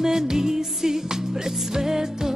me nisi pred svetom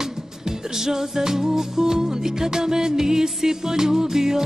držao za ruku Nikada me nisi poljubio.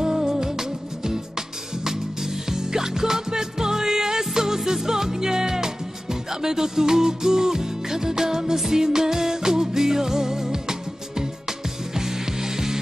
Kako opet moje suze zbog nje Da me dotuku kada davno si me ubio?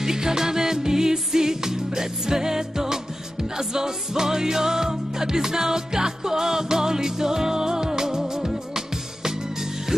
Nikada me nisi pred svetom nazvao svojom Kad bi znao kako voli to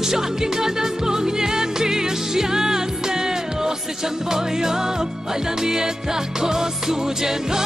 Čak i kada zbog nje piješ ja se osjećam tvojom Valjda mi je tako suđeno.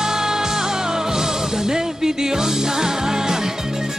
Da ne vidi ona,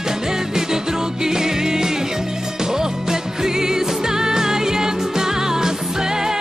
da ne vide drugi. Opet pristajem na sve.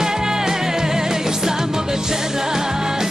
Još samo večeras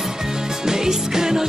me iskreno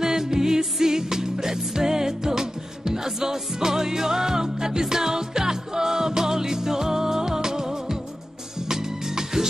Me nisi pred svetom nazvao svojom Kad bi znao kako voli to.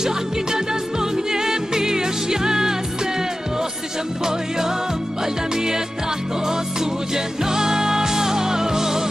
Čak i kada zbog nje piješ ja se osjećam tvojom Valjda mi je tako suđeno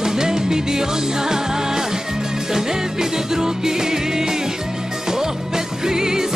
Da ne vidi ona, da ne vide drugi Opet pristajem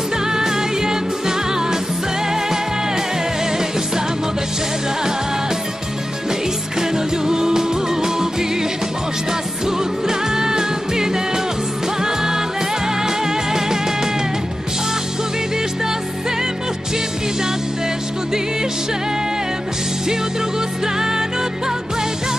dišem Ti u drugu stranu pogledaj.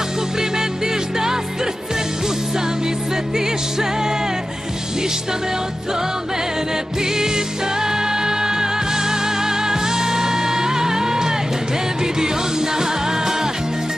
Ako primetiš da srce kuca mi sve tiše Ništa me o tome ne pita Da ne vidi ona,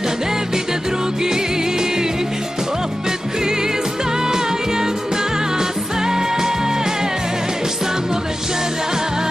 da ne vide drugi Opet pristajem na sve. Samo večeras